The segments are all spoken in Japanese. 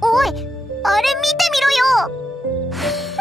おいあれ見てみろよ。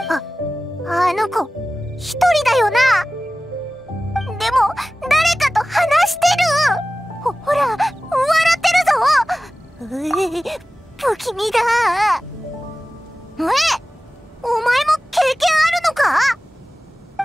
ああの子一人だよな。でも誰かと話してる。ほほら笑ってるぞ。うえ不気味だ。えお前も経験あるのか？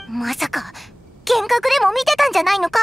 まさか幻覚でも見てたんじゃないのか？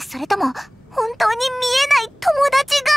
それとも本当に見えない友達が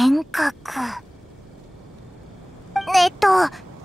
幻覚。えっと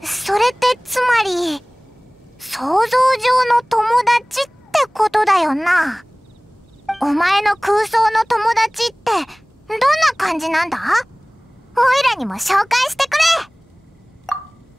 それってつまり想像上の友達ってことだよな。お前の空想の友達ってどんな感じなんだ？おいらにも紹介してくれ。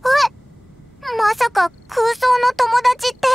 えまさか空想の友達って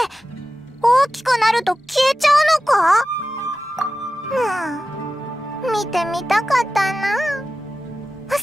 大きくなると消えちゃうのか？う見てみたかったな。そう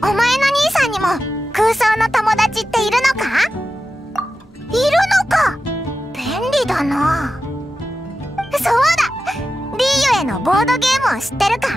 だ。お前の兄さんにも空想の友達っているのか？いるのか？便利だな。そうだ。リーユへのボードゲームを知ってるか？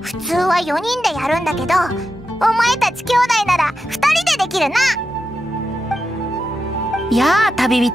普通は4人でやるんだけどお前たち兄弟なら2人でできるな。やあ旅人。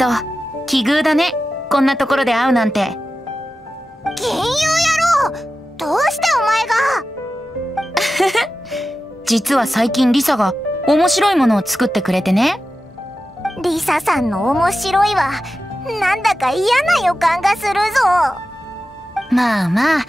奇遇だね。こんなところで会うなんて。金融野郎どうしてお前が？実は最近リサが面白いものを作ってくれてね。リサさんの面白いはなんだか嫌な予感がするぞ。まあまあ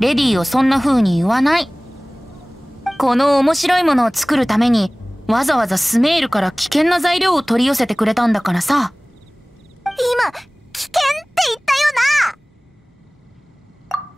レディーをそんな風に言わない。この面白いものを作るためにわざわざスメールから危険な材料を取り寄せてくれたんだからさ。今危険って言っ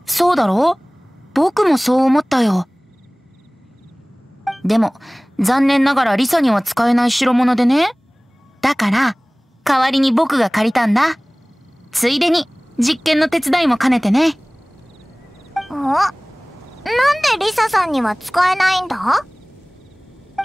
そうだろ？僕もそう思ったよ。でも残念ながらリサには使えない代物でね。だから代わりに僕が借りたんだ。ついでに実験の手伝いも兼ねてね。おなんでリサさんには使えないんだ？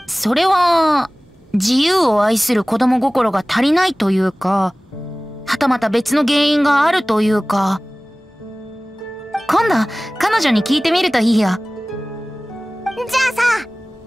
それは自由を愛する子供心が足りないというかはたまた別の原因があるというか今度彼女に聞いてみるといいよ。じゃあさ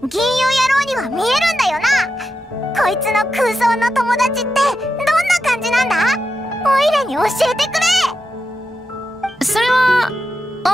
銀融野郎には見えるんだよな。こいつの空想の友達ってどんな感じなんだ？オイラに教えてくれ。それはう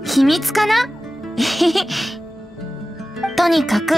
ん。秘密かな？とにかく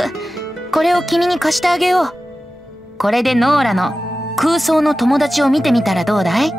これを君に貸してあげよう。これでノーラの空想の友達を見てみたらどうだい？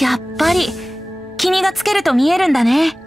やっぱり君がつけると見えるんだね。くー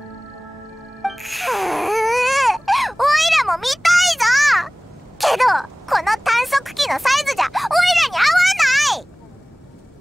おいらも見たいぞ。けどこの探測機のサイズじゃおいらに合わ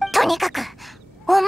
ない。とにかくお前だ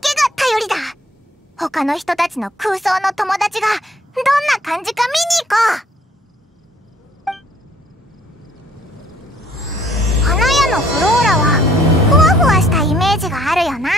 けが頼りだ。他の人たちの空想の友達がどんな感じか見に行こう。花屋のフローラはふわふわしたイメージがあるよな。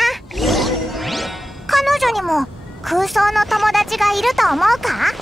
彼女にも空想の友達がいると思うか？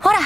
ほら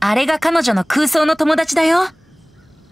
あれが彼女の空想の友達だよ。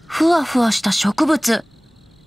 ふわふわした植物。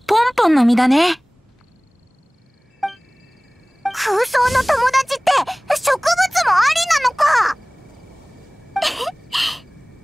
ポンポンの実だね。空想の友達って植物もありなのか？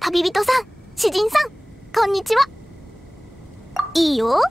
旅人さん詩人さんこんにちはいいよ。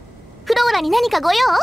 フローラに何かご用？あ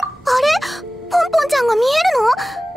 れ？ポンポンちゃんが見える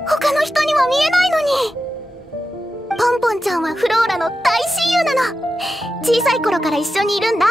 の？他の人には見えないのに。ポンポンちゃんはフローラの大親友なの。小さい頃から一緒にいるんだ。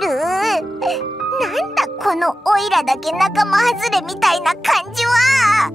ルーなんだこのオイラだけ仲間外れみたいな感じは。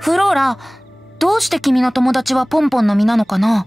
フローラどうして君の友達はポンポンの実なのかな？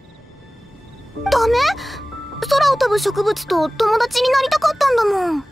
ダメ？空を飛ぶ植物と友達になりたかったんだもん。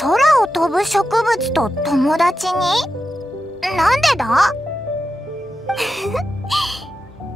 空を飛ぶ植物と友達に？なんでだ？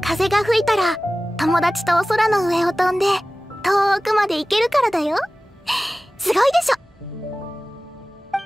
風が吹いたら友達とお空の上を飛んで遠くまで行けるからだよ。すごいでしょ。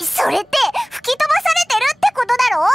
それって吹き飛ばされてるってことだろ？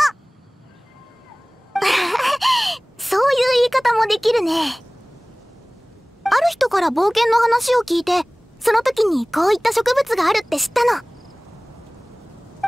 そういう言い方もできるね。冒険の話を聞いてその時にこういった植物があるって知ったの。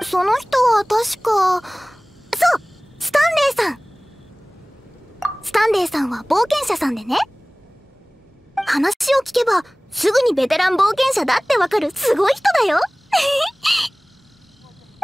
その人は確かそうスタンレーさん。スタンレーさんは冒険者さんでね。話を聞けばすぐにベテラン冒険者だってわかるすごい人だよ。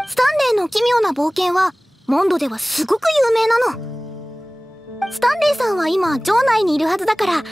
スタンレーの奇妙な冒険はモンドではすごく有名なの。スタンレーさんは今城内にいるはずだから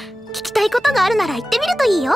聞きたいことがあるなら行ってみるといいよ。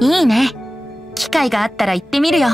いいね。機会があったら行ってみるよ。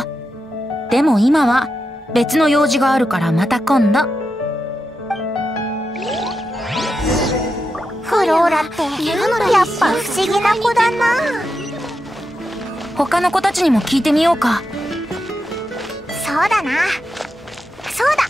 でも今は別の用事があるからまた今度。フローラってやっぱ不思議な子だな。他の子たちにも聞いてみようか。そうだな。そうだ。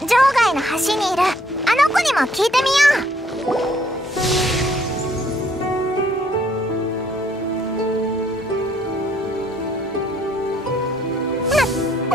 場外の橋にいるあの子にも聞いてみよう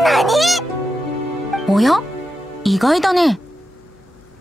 何？おや？意外だね。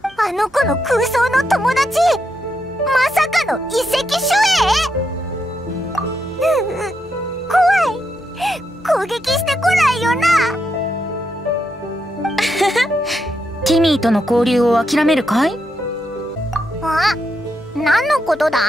あの子の空想の友達。まさかの遺跡守衛うう怖い。攻撃してこないよな。ティミーとの交流を諦めるかい？あ何のことだ？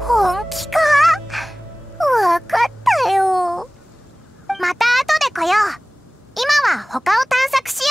本気か？わかっまた後で来よう。今は他を探索しよ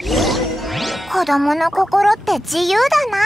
う。子供の心って自由だな。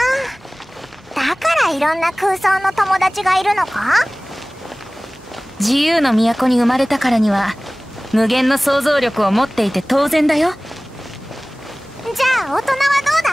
だからいろんな空想の友達がいるのか？自由の都に生まれたからには無限の想像力を持っていて当然だよ。じゃあ大人はどうだ？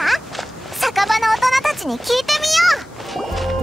酒場の大人たちに聞いてみよう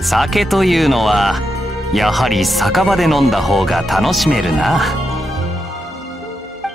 酒というのはやはり酒場で飲んだ方が楽しめるな。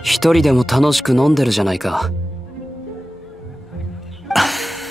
一人でも楽しく飲んでるじゃないか。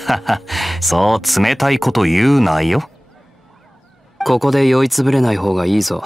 そう冷たいこと言うなよ。ここで酔いつぶれない方がいいぞ。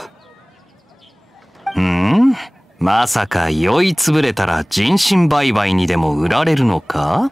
ん？まさか酔いつぶれたら人身売買にでも売られるのか？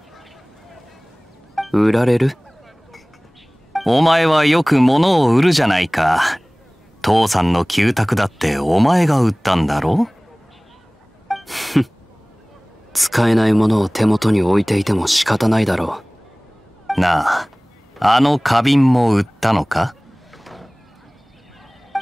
売られる？お前はよく物を売るじゃないか。父さんの旧宅だってお前が売ったんだろ？使えないものを手元に置いていても仕方ないだろなああの花瓶も売ったのか？う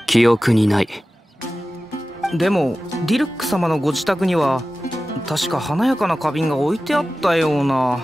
記憶にない。でもディルック様のご自宅には確か華やかな花瓶が置いてあったような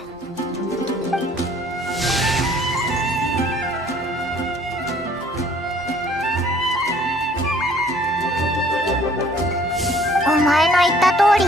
前の言った通り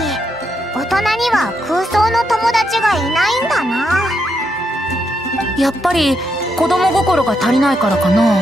大人には空想の友達がいないんだな。やっぱり子供心が足りないからかな。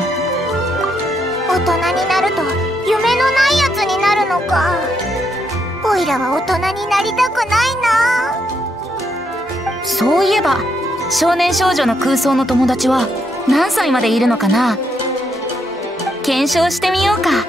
大人になると夢のないやつになるのか。オイラは大人になりたくないな。そういえば少年少女の空想の友達は何歳までいるのかな。検証してみようか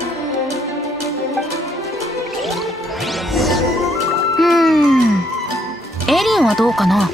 ンはどうかな？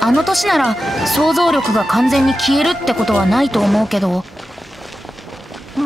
あの年なら想像力が完全に消えるってことはないと思うけど。うん。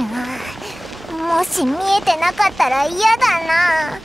もし見えてなかったら嫌だな。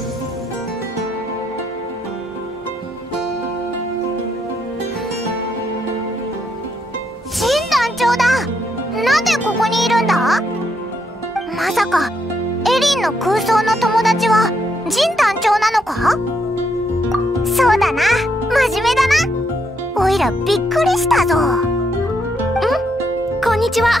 は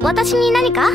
私に何か？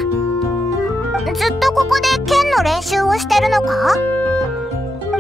ずっとここで剣の練習をしてるのか？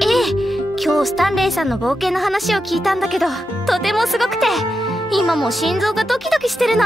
ええ今日スタンレーさんの冒険の話を聞いたんだけどとてもすごくて今も心臓がドキドキしてるの。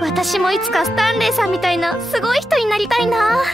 私もいつかスタンレーさんみたいなすごい人になりたいな。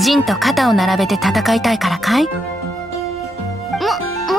ジンと肩を並べて戦いたいからかい？も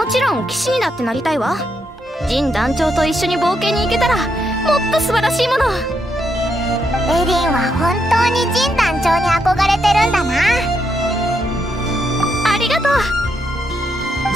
もちろん騎士になってなりたいわ。ジン団長と一緒に冒険に行けたらもっと素晴らしいもの。エリンは本当にジン団長に憧れてるんだな。がとう。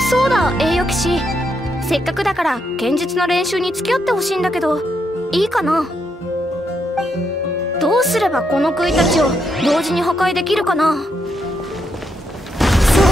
そうだ栄誉騎士。せっかくだから剣術の練習に付き合ってほしいんだけどいいかな？どうすればこの杭たちを同時に破壊できるかな？そう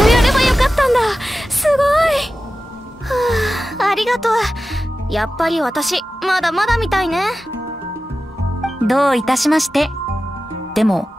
やればよかったんだ。すごい。はあありがとう。やっぱり私まだまだみたいね。どういたしまして。でも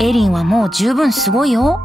エリンはもう十分すごいよ。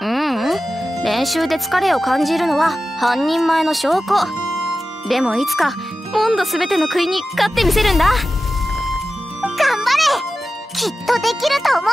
ううん。練習で疲れを感じるのは半人前の証拠。でもいつかモンド全ての杭に勝ってみせるんだ。頑張れ。きっとできると思う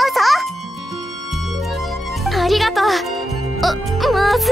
ぞ。ありがとう。あまず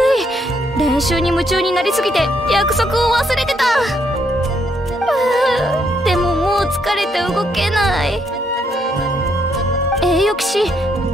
い。練習に夢中になりすぎて約束を忘れてたでももう疲れて動けない。栄誉騎士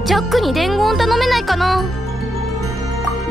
ジャックに伝言頼めないかな？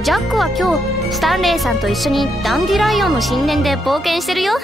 ジャックは今日スタンレーさんと一緒にダンディライオンの神殿で冒険してるよ。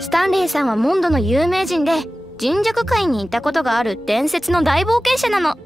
スタンレーさんはモンドの有名人で神弱界に行ったことがある伝説の大冒険者なの。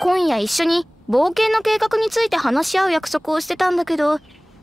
今夜一緒に冒険の計画について話し合う約束をしてたんだけど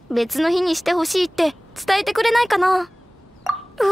別の日にしてほしいって伝えてくれないかな？わ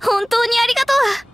本当にありがとう。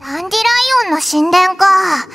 ダンディライオンの神殿か。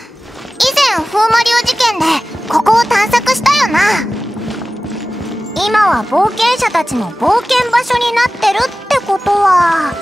以前風魔流事件でここを探索したよな。今は冒険者たちの冒険場所になってるってことは。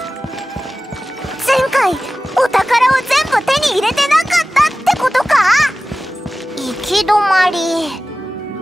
前回お宝を全部手に入れてなかったってことか。行き止まり。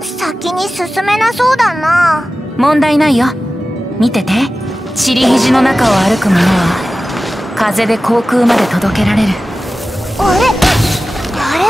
先に進めなそうだな。問題ないよ。見てて。尻肘の中を歩く者は風で航空まで届けられる。あれ？あれ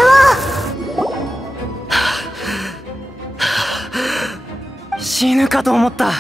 は？死ぬかと思った。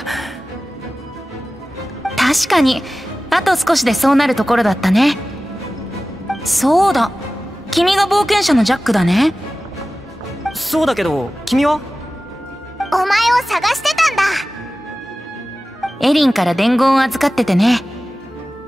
確かにあと少しでそうなるところだったね。そうだ。君が冒険者のジャックだね。そうだけど君は？お前を探してたんだエリンから伝言を預かっててね。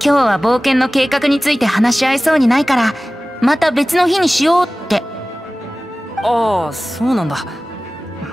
今日は冒険の計画について話し合いそうにないからまた別の日にしようって。ああそうなんだ。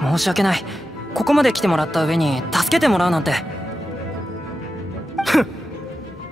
申し訳ない。ここまで来てもらった上に助けてもらうなんて。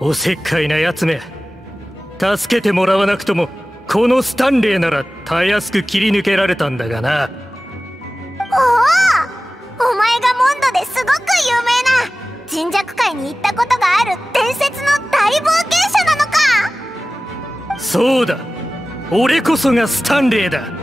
おせっかいなやつめ。助けてもらわなくともこのスタンレーならたやすく切り抜けられたんだがな。おおお前がモンドですごく有名な神弱界に行ったことがある伝説の大冒険者なのか。そうだ。俺こそがスタンレーだ。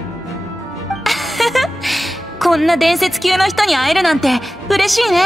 こんな伝説級の人に会えるなんて嬉しいね。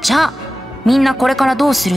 じゃあみんなこれからどうする？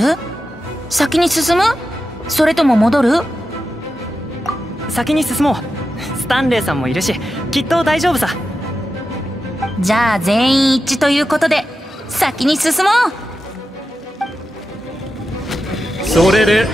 先に進む？それとも戻る？先に進もう。スタンレーさんもいるしきっと大丈夫さ。じゃあ全員一致ということで先に進もうそれで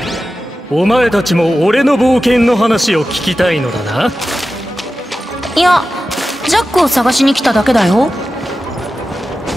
お前たちも俺の冒険の話を聞きたいのだな。いやジャックを探しに来ただけだよ。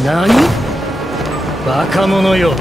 何？若者よ。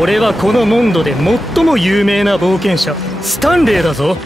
俺はこのモンドで最も有名な冒険者スタンレーだぞ。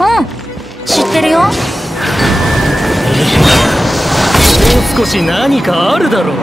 うん知ってるよ。もう少し何かあるだろう。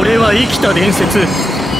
俺は生きた伝説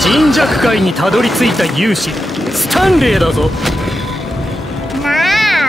神弱界にたどり着いた勇士スタンレーだぞ。な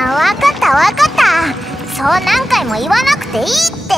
あわかったわかった。そう何回も言わなくていいって。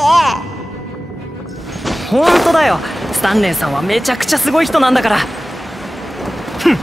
本当だよ。スタンレーさんはめちゃくちゃすごい人なんだから。引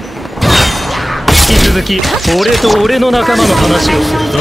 き続き俺と俺の仲間の話をするぞ。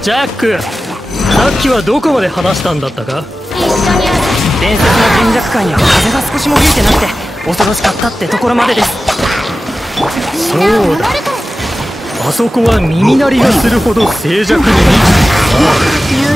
ジャックさっきはどこまで話したんだったか？一緒に伝説の神弱界には風が少しも吹いてなくて恐ろしかったってところまでです。そうだ。あそこは耳鳴りがするほど静寂に満ちている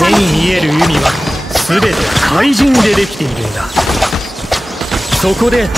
目に見える海は全て怪人でできているんだ。そこで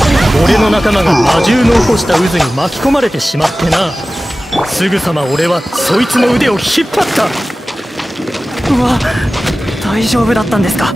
俺の仲間が魔獣の起こした渦に巻き込まれてしまってな。すぐさま俺はそいつの腕を引っ張った。うわ大丈夫だったんですか。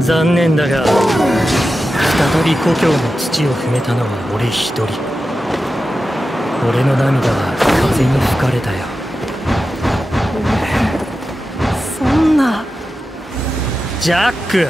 残念だが再び故郷の土を踏めたのは俺一人。俺の涙は風に吹かれたよ。そんな。ジャック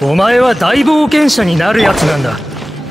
お前は大冒険者になるやつなんだ。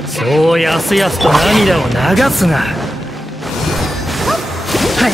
そうやすやすと涙を流すな。はい。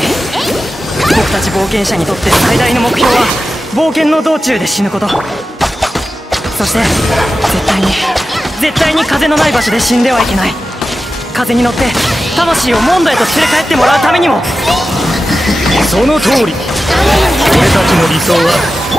僕たち冒険者にとって最大の目標は冒険の道中で死ぬこと。そして絶対に絶対に風のない場所で死んではいけない。風に乗って魂をモンドへと連れ帰ってもらうためにも。その通り。俺たちの理想は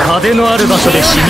風のある場所で死に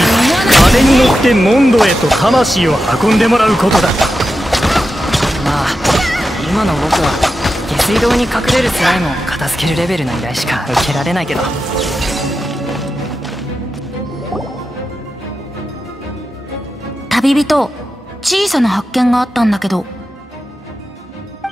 風に乗ってモンドへと魂を運んでもらうことだ。まあ今の僕は下水道に隠れるスライムを片付けるレベルの依頼しか受けられないけど。旅人小さな発見があったんだけど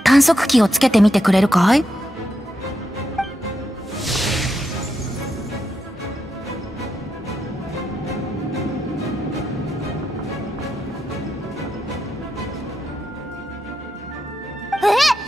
観測器をつけてみてくれるかい？え？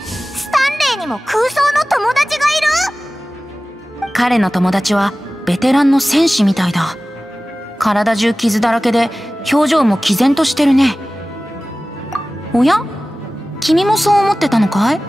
スタンレーにも空想の友達がいる？彼の友達はベテランの戦士みたいだ。体中傷だらけで表情も毅然としてるねおや？君もそう思ってたのかい？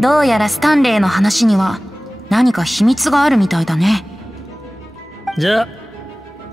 どうやらスタンレーの話には何か秘密があるみたいだね。じゃあ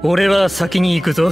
俺は先に行くぞ。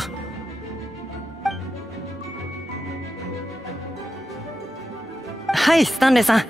はいスタンレーさん。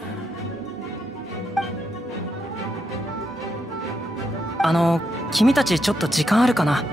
あの君たちちょっと時間あるかな？ん？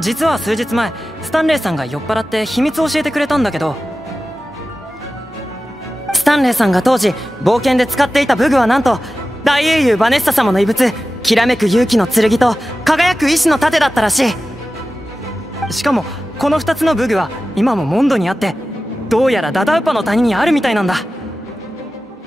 実は数日前スタンレーさんが酔っ払って秘密を教えてくれたんだけど。スタンレーさんが当時冒険で使っていた武具はなんと大英雄バネッサ様の遺物きらめく勇気の剣と輝く意志の盾だったらしい。しかもこの2つの武具は今もモンドにあってどうやらダダウパの谷にあるみたいなんだ。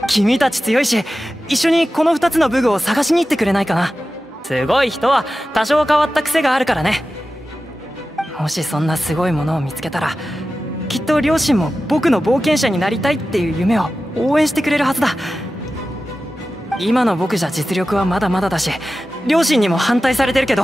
君たち強いし一緒にこの2つの武具を探しに行ってくれないかな。すごい人は多少変わった癖があるからね。もしそんなすごいものを見つけたらきっと両親も僕の冒険者になりたいっていう夢を応援してくれるはずだ。今の僕じゃ実力はまだまだだし両親にも反対されてるけど。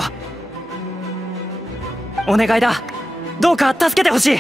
お願いだ。どうか助けてほしい。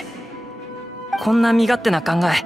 こんな身勝手な考え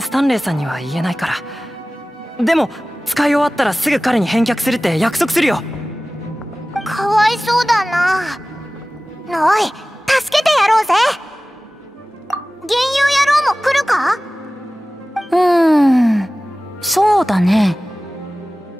スタンレーさんには言えないから。でも使い終わったらすぐ彼に返却するって約束するよ。かわいそうだな。おい。助けてやろうぜ。幻遊野郎も来るか？うーん。そうだね。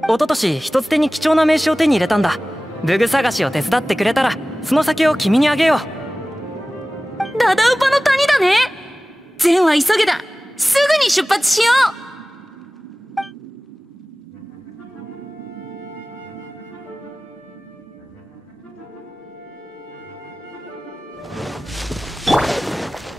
一昨年人捨てに貴重な名刺を手に入れたんだ。ブグ探しを手伝ってくれたらその先を君にあげよう。ダダウパの谷だね。善は急げだ。すぐに出発しよう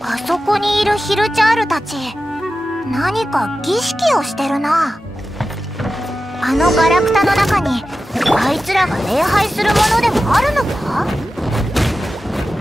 あそこにいるヒルチャールたち何か儀式をしてるな。あのガラクタの中にあいつらが礼拝するものでもあるのか？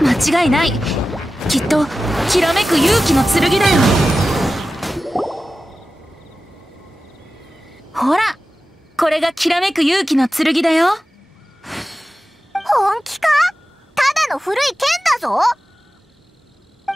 間違いない。きっときらめく勇気の剣だよ。ほらこれがきらめく勇気の剣だよ。本気か？ただの古い剣だぞ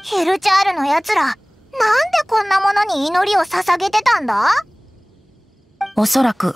ヒルチャールのやつらなんでこんなものに祈りを捧げてたんだ？おそらく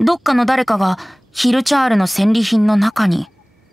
どっかの誰かがヒルチャールの戦利品の中に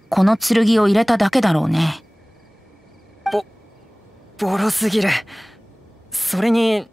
この剣を入れただけだろうね。ボロすぎる。それに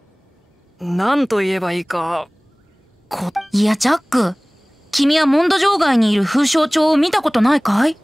何と言えばいいかこいやジャック君はモンド城外にいる風象帳を見たことないかい？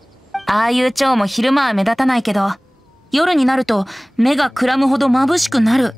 ああいう蝶も昼間は目立たないけど夜になると目がくらむほど眩しくなる。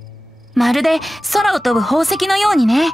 まるで空を飛ぶ宝石のようにね。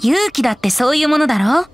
勇気だってそういうものだろ？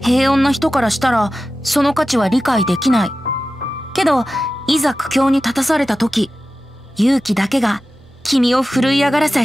平穏な人からしたらその価値は理解できない。けどいざ苦境に立たされた時勇気だけが君を奮い上がらせ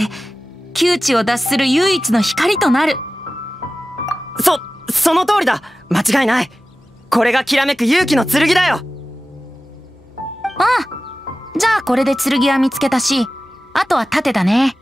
窮地を脱する唯一の光となる。そその通りだ。間違いない。これがきらめく勇気の剣だよ。ああじゃあこれで剣は見つけたしあとは盾だね。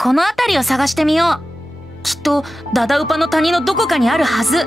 この辺りを探してみよう。きっとダダウパの谷のどこかにあるはず。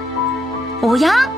おや？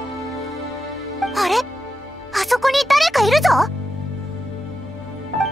あれ？あそこに誰かいるぞ？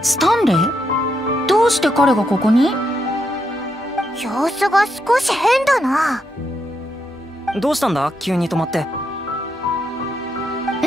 スタンレー？どうして彼がここに？様子が少し変だな。どうしたんだ？急に止まって。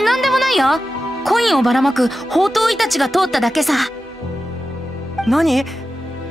なんでもないよコインをばらまく宝刀医たちが通っただけさ。何？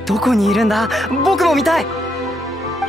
どこにいるんだ？僕も見たい。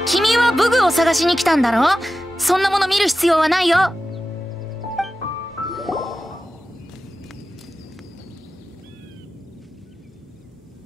君はブグを探しに来たんだろ？そんなもの見る必要はないよ。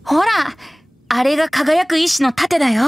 ほらあれが輝く石の盾だよ。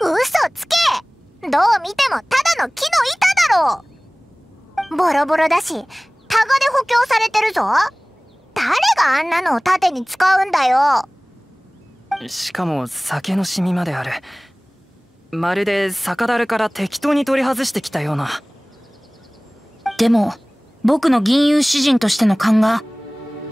嘘つけ！どう見てもただの木の板だろボロボロだしタガで補強されてるぞ。誰があんなのを盾に使うんだよ。しかも酒のシミまである。まるで酒樽から適当に取り外してきたような。でも僕の銀融詩人としての勘が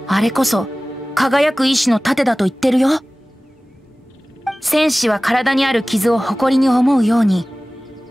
あれこそ輝く石の盾だと言ってるよ。戦士は体にある傷を誇りに思うように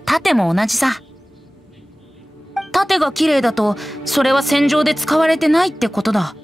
盾も同じさ盾が綺麗だとそれは戦場で使われてないってことだ。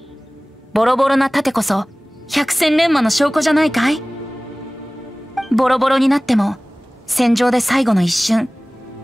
ボロボロな盾こそ百戦錬磨の証拠じゃないかい？ボロボロになっても戦場で最後の一瞬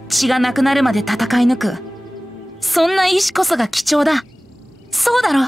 血がなくなるまで戦い抜く。そんな意志こそが貴重だ。そうだろ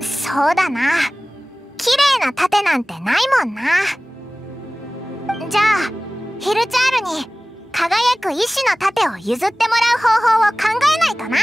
そうだな。綺麗な盾なんてないもんな。じゃあヒルチャールに輝く石の盾を譲ってもらう方法を考えないとな。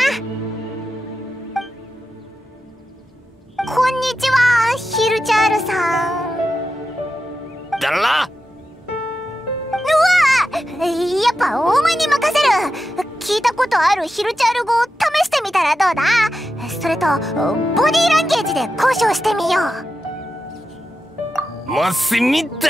こんにちはヒルチャールさん。だ？らうわやっぱお前に任せる。聞いたことあるヒルチャール語を試してみたらどうだ？それとボディーランゲージで交渉してみよう。もしみた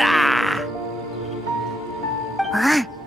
うん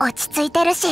落ち着いてるし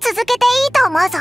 続けていいと思うぞ。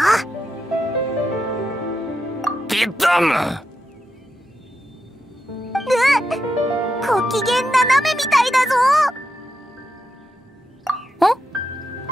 ピトムご機嫌斜めみたいだぞ。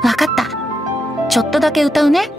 わかった。ちょっとだけ歌うね。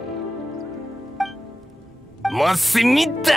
もしみた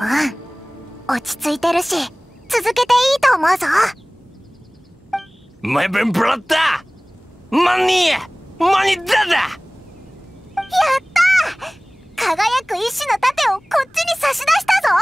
うん。落ち着いてるし続けていいと思うぞ。My ben brata Money Money だだ。やった輝く石の盾をこっちに差し出したぞ。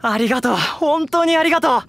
ありがとう。本当にありがとう。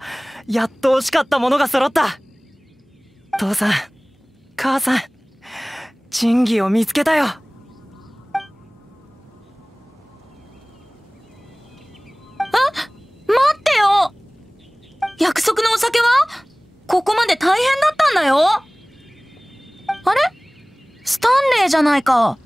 やっと惜しかったものが揃った。父さん母さん珍義を見つけたよ。待ってよ。約束のお酒は？ここまで大変だったんだよ。あれ？スタンレーじゃないか。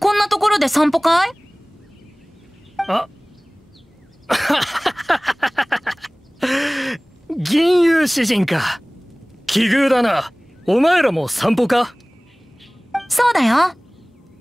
こんなところで散歩かい？あ。銀融詩人か。奇遇だな。お前らも散歩か？そうだよ。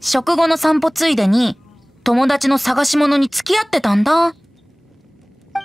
食後の散歩ついでに友達の探し物に付き合ってたんだ。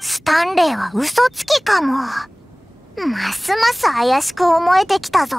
スタンレーは嘘つきかもますます怪しく思えてきたぞ。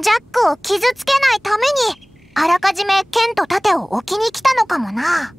ジャックを傷つけないためにあらかじめ剣と盾を置きに来たのかもな。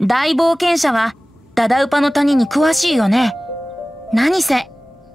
大冒険者はダダウパの谷に詳しいよね。何せ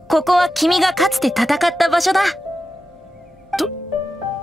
ここは君がかつて戦った場所だ。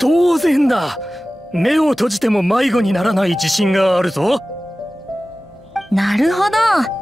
当然だ。目を閉じても迷子にならない自信があるぞ。なるほど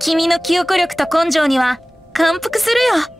君の記憶力と根性には感服するよ。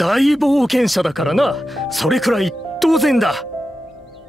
大冒険者だからな。それくらい当然だ。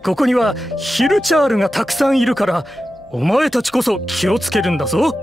ここにはヒルチャールがたくさんいるからお前たちこそ気をつけるんだぞ。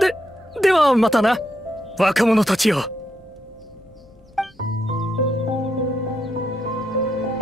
でではまたな。若者たちよ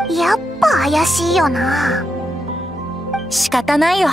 やっぱ怪しいよな。仕方ないよ。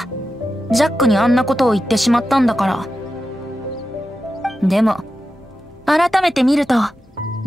ジャックにあんなことを言ってしまったんだからでも改めて見ると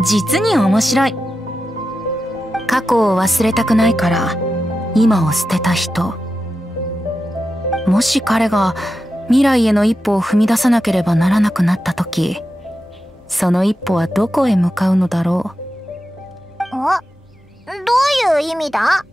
実に面白い。過去を忘れたくないから今を捨てた人。もし彼が未来への一歩を踏み出さなければならなくなった時その一歩はどこへ向かうのだろう。どういう意味だ？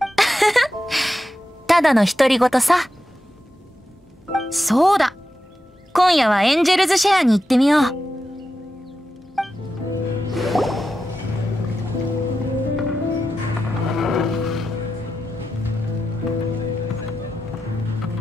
ただの独り言さ。そうだ今夜はエンジェルズシェアに行ってみよう。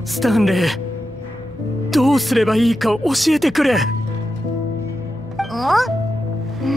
スタンレーどうすればいいか教えてくれ。ん？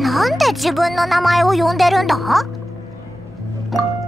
なんで自分の名前を呼んでるんだ？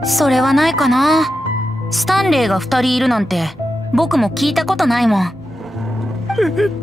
それはないかな。スタンレーが2人いるなんて僕も聞いたことないもん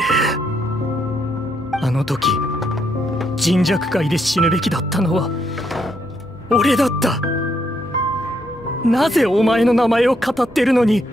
あの時人弱界で死ぬべきだったのは俺だった。なぜお前の名前を語ってるのに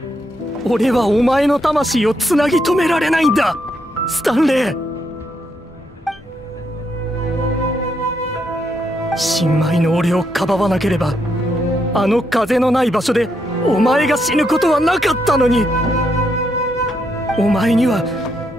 俺はお前の魂をつなぎ止められないんだスタンレー。新米の俺をかばわなければあの風のない場所でお前が死ぬことはなかったのにお前には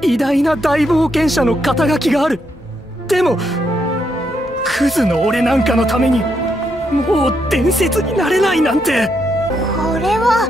偉大な大冒険者の肩書きがある。でもクズの俺なんかのためにもう伝説になれないなんて。これは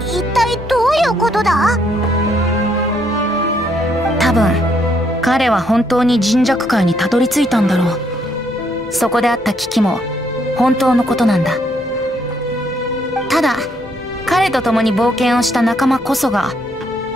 一体どういうことだ？多分彼は本当に人弱界にたどり着いたんだろう。そこであった危機も本当のことなんだ。ただ彼と共に冒険をした仲間こそが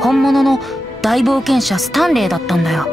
本物の大冒険者スタンレーだったんだよ。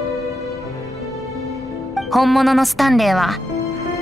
本物のスタンレーは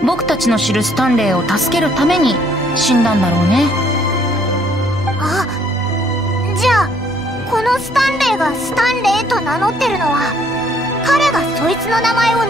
僕たちの知るスタンレーを助けるために死んだんだろうね。あじゃあこのスタンレーがスタンレーと名乗ってるのは彼がそいつの名前を盗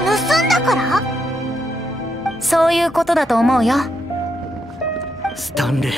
んだから？そういうことだと思うよ。スタンレー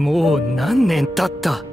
もう何年経った？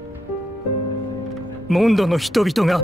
モンドの人々が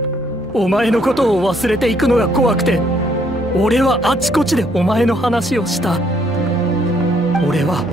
お前のことを忘れていくのが怖くて俺はあちこちでお前の話をした。俺は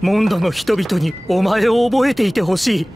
モンドの人々にお前を覚えていてほしい。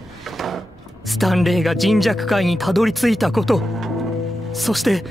スタンレーが人弱界にたどり着いたことそして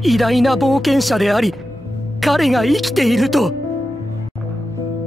偉大な冒険者であり彼が生きていると。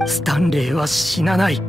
スタンレーは死なない。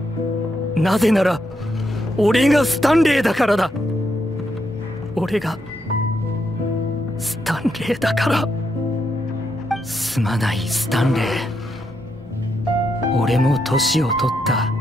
なぜなら俺がスタンレーだからだ。俺がスタンレーだから。すまないスタンレー。俺も年を取った。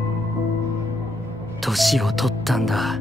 年を取ったんだ、は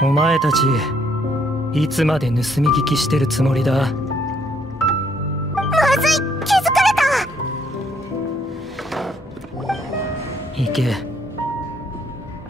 あ、お前たちいつまで盗み聞きしてるつもりだ？まずい。気づかれた。行け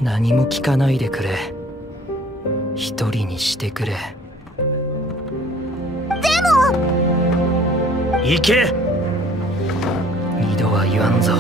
何も聞かないでくれ。一人にしてくれ。でも！行け！二度は言わんぞ。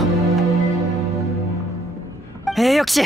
えー、よくしウ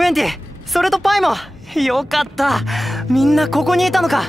ェンディそれとパイも。よかった。みんなここにいたのか。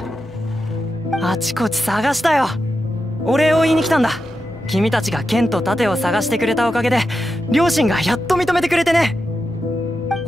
あちこち探したよ。お礼を言いに来たんだ。君たちが剣と盾を探してくれたおかげで両親がやっと認めてくれてね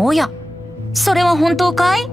おやそれは本当かい？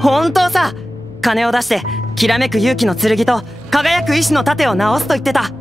本当さ。金を出してきらめく勇気の剣と輝く意志の盾を直すと言ってた。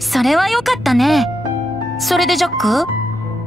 それはよかったね。それでジャック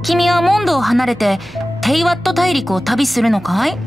君はモンドを離れてテイワット大陸を旅するのかい？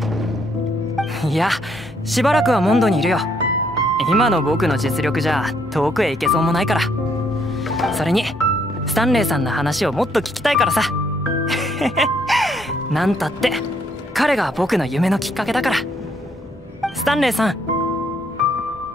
いやしばらくはモンドにいるよ。今の僕の実力じゃ遠くへ行けそうもないから。それにスタンレーさんの話をもっと聞きたいからさ なんたって彼が僕の夢のきっかけだから。スタンレーさん。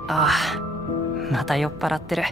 ああまた酔っ払ってる。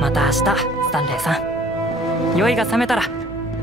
また明日スタンレーさん。酔いが覚めたら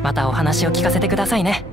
またお話を聞かせてくださいね。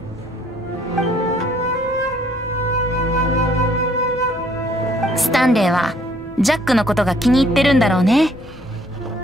スタンレーはジャックのことが気に入ってるんだろうね。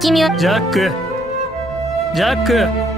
君はジャック。ジャック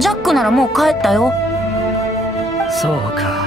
ジャックならもう帰ったよ。そうか。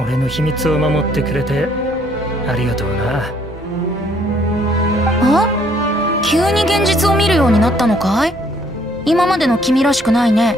俺の秘密を守ってくれてありがとうな。あ？急に現実を見るようになったのかい？今までの君らしくないね。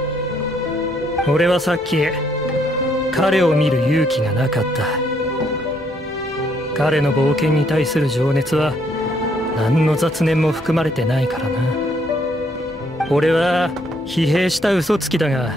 俺はさっき彼を見る勇気がなかった。彼の冒険に対する情熱は何の雑念も含まれてないからな。俺は疲弊した嘘つきだが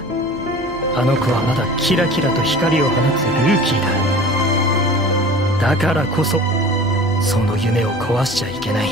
あの子はまだキラキラと光を放つルーキーだ。だからこそその夢を壊しちゃいけない。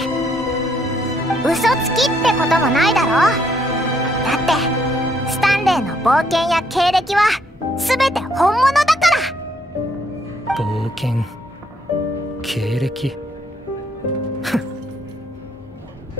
嘘つきってこともないだろ。だってスタンレーの冒険や経歴は全て本物だから。冒険？経歴？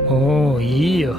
もういいよ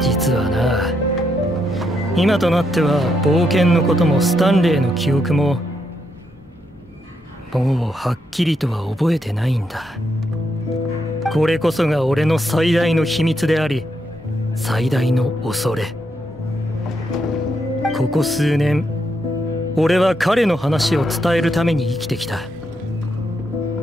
実はな。今となっては冒険のこともスタンレーの記憶ももうはっきりとは覚えてないんだ。これこそが俺の最大の秘密であり最大の恐れ。ここ数年俺は彼の話を伝えるために生きてきた。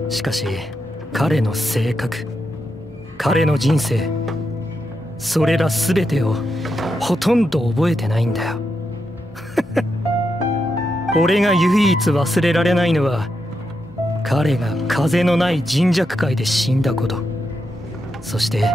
しかし彼の性格彼の人生それら全てをほとんど覚えてないんだよ。俺が唯一忘れられないのは彼が風のない神弱界で死んだこと。そして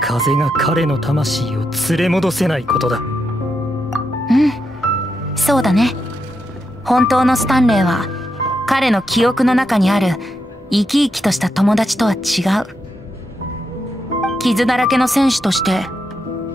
風が彼の魂を連れ戻せないことだ。うん。そうだね。本当のスタンレーは彼の記憶の中にある生き生きとした友達とは違う。傷だらけの戦士として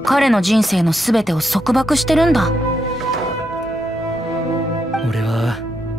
彼の人生の全てを束縛してるんだ。俺は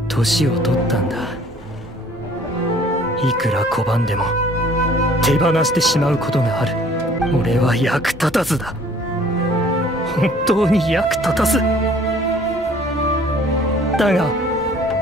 年を取ったんだ。いくら拒んでも手放してしまうことがある。俺は役立たずだ。本当に役立たず。だが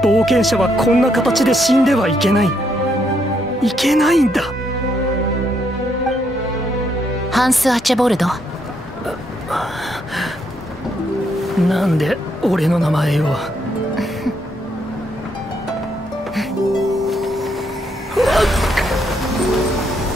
冒険者はこんな形で死んではいけない。いけないんだ。ハンス・アチェボルド。なんで俺の名前を？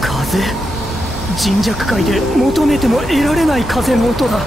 風？神弱界で求めても得られない風の音だ。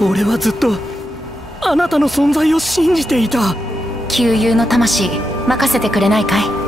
お俺はずっとあなたの存在を信じていた。旧友の魂任せてくれないかい？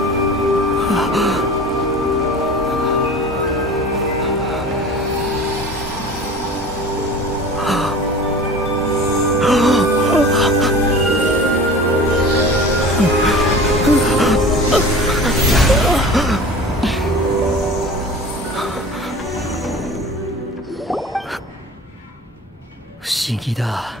不思議だ。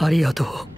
ありがとう。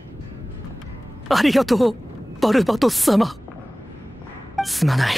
ありがとうバルバトス様。すまない。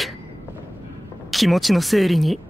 気持ちの整理に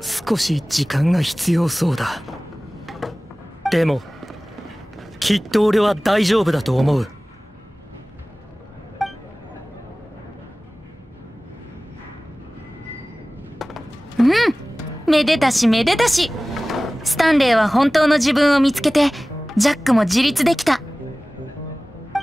少し時間が必要そうだ。でもきっと俺は大丈夫だと思う。うん。めでたしめでたし。スタンレーは本当の自分を見つけてジャックも自立できた。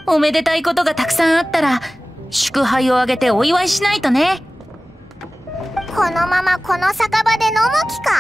おめでたいことがたくさんあったら祝杯をあげてお祝いしないとね。このままこの酒場で飲む気か？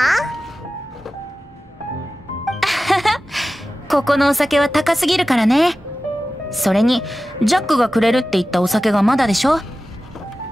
ここのお酒は高すぎるからね。それにジャックがくれるって言ったお酒がまだでしょ？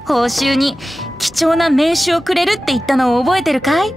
報酬に貴重な名刺をくれるって言ったのを覚えてるかい？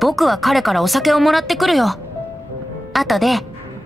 僕は彼からお酒をもらってくるよ。後で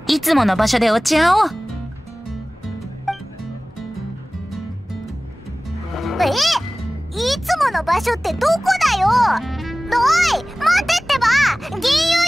いつもの場所で落ち合えいつもの場所ってどこだよ？おい待てってば！銀融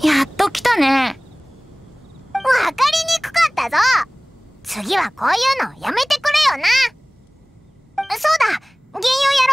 やっと来たね。野郎わかりにくかったぞ。次はこういうのやめてくれよな。そうだ吟遊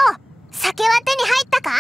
野郎、酒は手に入ったか？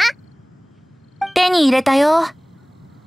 手に入れたよ。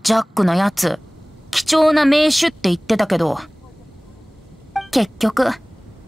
ジャックのやつ。貴重な銘酒って言ってたけど結局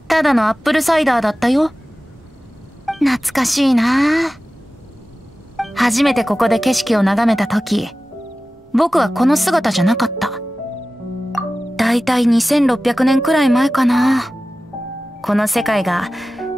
ただのアップルサイダーだったよ懐かしいな初めてここで景色を眺めた時僕はこの姿じゃなかっただいたい2600年くらい前かな。この世界が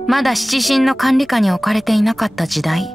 まだ七神の管理下に置かれていなかった時代。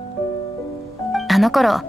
あの頃、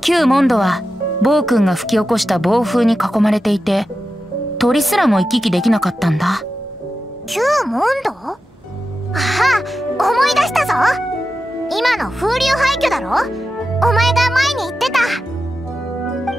旧モンドは暴君が吹き起こした暴風に囲まれていて、鳥すらも行き来できなかったんだ。旧モンドああ、思い出したぞ今の風流廃墟だろ？お前が前に言ってた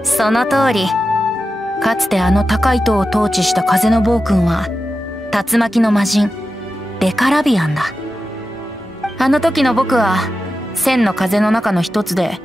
その通り。かつてあの高い塔を統治した風の暴君は、竜巻の魔人、デカラビアンだ。あの時の僕は、千の風の中の一つで、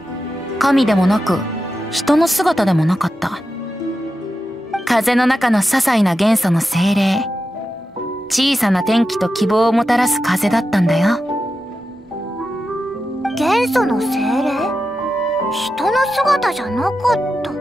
神でもなく、人の姿でもなかった。風の中の些細な元素の精霊。小さな天気と希望をもたらす風だったんだよ。元素の精霊？人の姿じゃなかったあ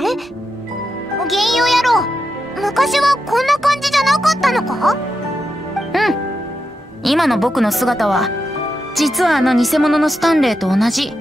れ？原油野郎昔はこんな感じじゃなかったのか？うん今の僕の姿は実はあの偽物のスタンレーと同じ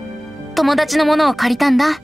友達のものを借りたんだ。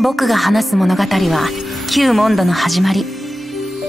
僕が話す物語は旧モンドの始まり。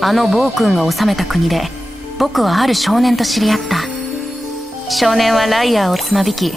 あの暴君が治めた国で僕はある少年と知り合った。少年はライアーをつまびき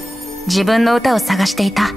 自分の歌を探していた。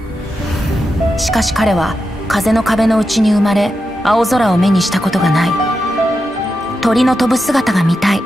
しかし彼は風の壁の内に生まれ青空を目にしたことがない。鳥の飛ぶ姿が見たい。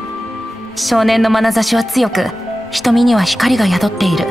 少年の眼差しは強く瞳には光が宿っている。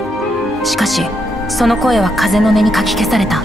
しかしその声は風の音にかき消された。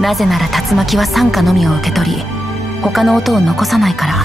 なぜなら竜巻は傘下のみを受け取り他の音を残さないから。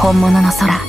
本物の空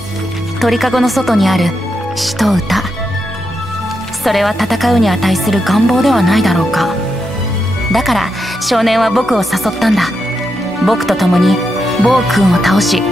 鳥かごの外にある詩と歌。それは戦うに値する願望ではないだろうか。だから少年は僕を誘ったんだ。僕と共に暴君を倒し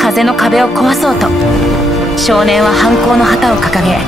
風の壁を壊そうと。少年は反抗の旗を掲げ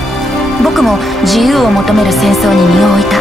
僕も自由を求める戦争に身を置いた。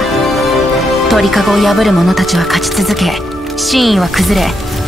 鳥かごを破る者たちは勝ち続け真意は崩れ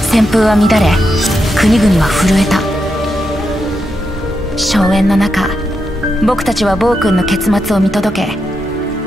旋風は乱れ国々は震えた。荘園の中僕たちは暴君の結末を見届け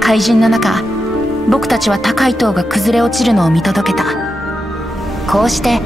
怪人の中僕たちは高い塔が崩れ落ちるのを見届けた。こうして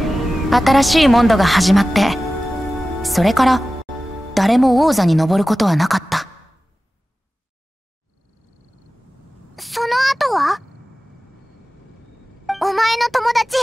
新しいモンドが始まってそれから誰も王座に登ることはなかったその後はお前の友達。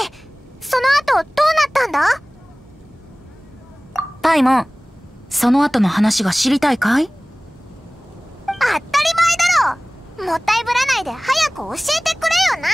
その後どうなったんだ？パイモンその後の話が知りたいかい？当たり前だろ。もったいぶらないで早く教えてくれよな。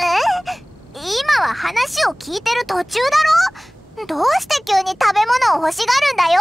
え？今は話を聞いてる途中だろ？どうして急に食べ物を欲しがるんだよ。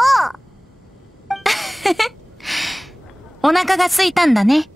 お腹が空いたんだね。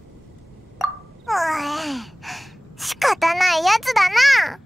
うん仕方ないやつだな。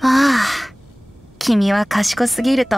ああ君は賢すぎると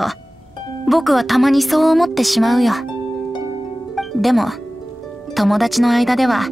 僕はたまにそう思ってしまうよ。でも友達の間では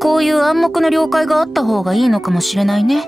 こういう暗黙の了解があった方がいいのかもしれないね。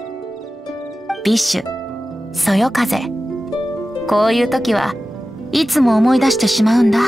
ビッシュそよ風。こういう時はいつも思い出してしまうんだ。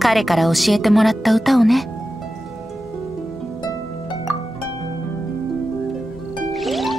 彼から教えてもらった歌をね。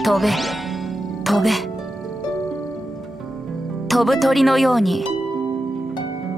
飛べ。飛べ。飛ぶ鳥のように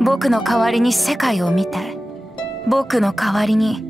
僕の代わりに世界を見て僕の代わりに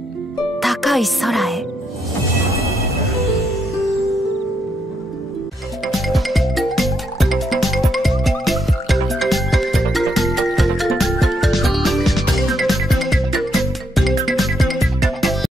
高い空へ。